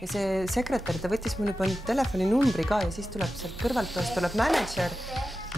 ja see sekretär, ta võttis mul juba telefoninumbri ka ja siis tuleb sealt kõrvalt toast tuleb mänedžer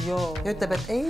ja ütleb, et ei,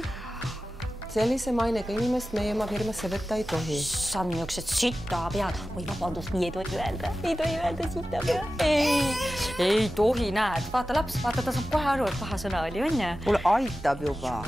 sellise mainega inimest meie oma firmasse võtta ei tohi. issand, niisugused sitapead, oi vabandust, nii ei tohi öelda, ei tohi öelda sitapead. ei, ei tohi, näed, vaata laps, vaata, ta saab kohe aru, et paha sõna oli, onju. kuule, aitab juba.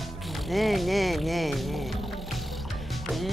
nee, nee, nee, nee.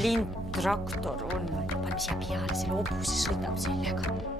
lindtraktor on, paneme siia peale selle hobuse, sõidab sellega